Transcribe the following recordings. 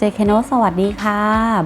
เจเคโนสวัสดีค่ะ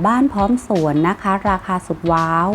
บ้านพร้อมสวนนะคะ ราคาสุดว้าว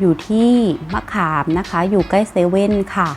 อยู่ที่มะขามนะคะ อยู่ใกล้เซเว่นค่ะ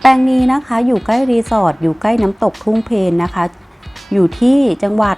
แปลงนี้นะคะ อยู่ใกล้รีสอร์ทอยู่ใกล้น้ำตกทุ่งเพนนะคะ อยู่ที่จังหวัด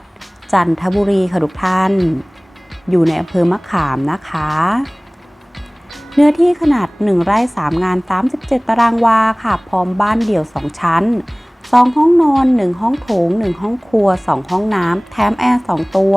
จันทบุรีค่ะทุกท่าน อยู่ในอำเภอมะขามนะคะ เนื้อที่ขนาด 1 ไร่ 3 งาน 37 ตารางวาค่ะ พร้อมบ้านเดี่ยว 2 ชั้น 2 ห้องนอน 1 ห้องโถง 1 ห้องครัว 2 ห้องน้ำแถมแอร์ 2 ตัว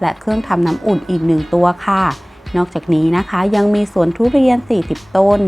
และเครื่องทำน้ำอุ่นอีก 1 ตัวค่ะ นอกจากนี้นะคะยังมีสวนทุเรียน 40 ต้น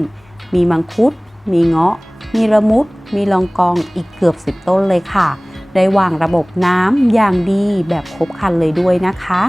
มีมังคุด มีเงาะ มีระมุด มีลองกองอีกเกือบ 10 ต้นเลยค่ะ ได้วางระบบน้ำอย่างดีแบบครบครันเลยด้วยนะคะ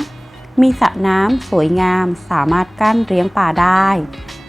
มีสระน้ำสวยงามสามารถกั้นเลี้ยงปลาได้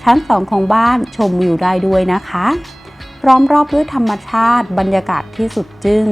ชั้น 2 ของบ้านชมวิวได้ด้วยนะคะ ร้อมรอบด้วยธรรมชาติบรรยากาศที่สุดจึง้ง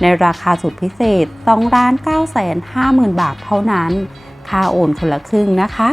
ในราคาสุดพิเศษ 2 ล้าน9 5 0 0 0 บาทเท่านั้น ค่าโอนคนละครึ่งนะคะ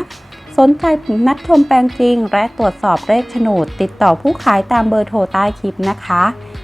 สนใจนัดชมแปลงจริง และตรวจสอบเลขโฉนด ติดต่อผู้ขายตามเบอร์โทรใต้คลิปนะคะ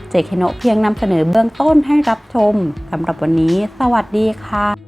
เจเคโนเพียงนำเสนอเบื้องต้นให้รับชมสำหรับวันนี้ สวัสดีค่ะ